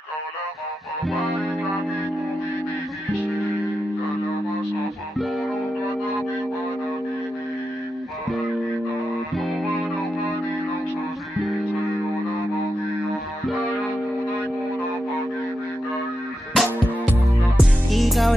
Ikaw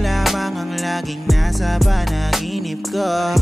lamang ang laging nasa panaginip ko.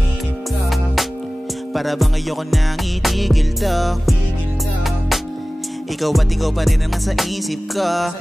Para bang ayoko nang itigil to Ikaw at ikaw pa rin ang nasa isip ko.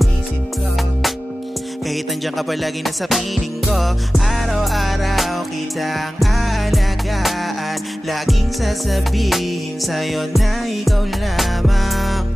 Kahit nandiyan ka palagi nasa piling ko. Araw-araw kitang alagaan Laging sasabihin sa'yo na ikaw lamang.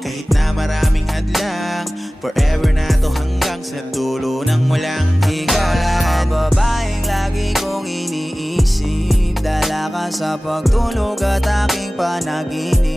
Kahit na maraming hadlang Forever na to hanggang sa dulo ng walang Ikaw lang babaeng lagi kong iniisip. Dala ka sa pagtulog at aking panaginip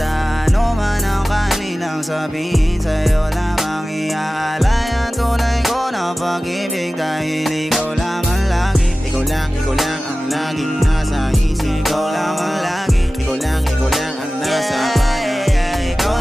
kita, ano man ang kanilang sabihin Sa'yo lamang. Iaalay ang tunay ko na pag-ibig Dahil ikaw lamang lagi. Ikaw lang, ikaw lang ang laging nasa isip Ikaw lang ang lagi. Ikaw lang, ikaw lang ang nasa Yeah, panaginip yeah, ikaw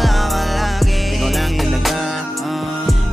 lagi. Ikaw lang talaga.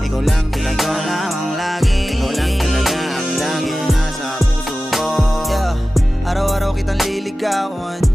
Ikaw lang talaga. Ikaw lagi. Ikaw lang talaga ang laging nasa puso ko. Yeah, araw-araw kitang liligawan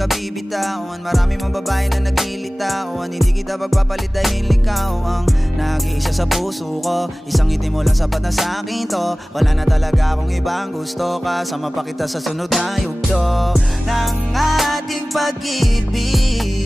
ka bibitawan. Marami mga babae na naglilitawan Hindi kita pagpapalit dahil ikaw ang Nag-iisa sa puso ko. Isang ngiti mo lang sapat na sa akin to. Wala na talaga akong ibang gusto. Kasama pa kita sa sunod na yugto. Ng ating pag-ibig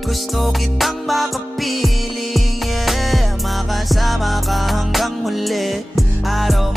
Gusto kitang makapiling Yeah, makasama ka hanggang muli. Araw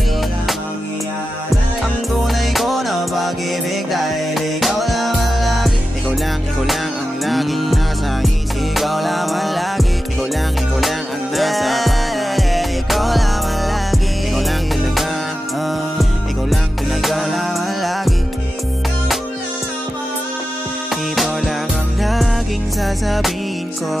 sasabihin ko?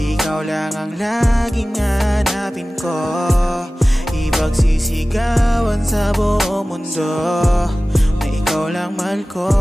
Ikaw lang ang laging hanapin ko. Ipagsisigawan sa buong mundo Na ikaw lang mahal ko.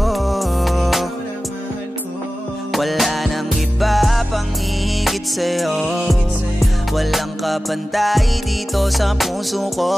Wala nang iba pang higit sa'yo. Walang kapantay dito sa puso ko.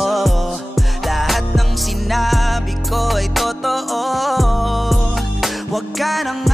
Lahat ng sinabi ko ay totoo. Huwag ka nang